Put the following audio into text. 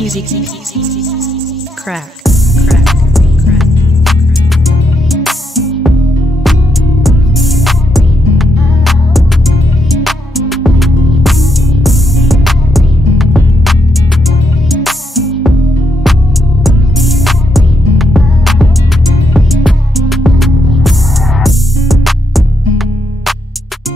music crack.